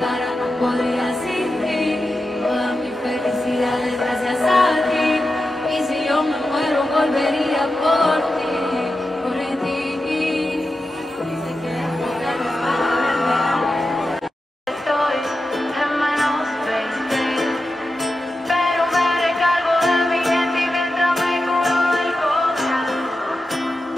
para no podría sin ti. Toda mi felicidad es gracias a ti. Y si yo me muero, volvería por ti.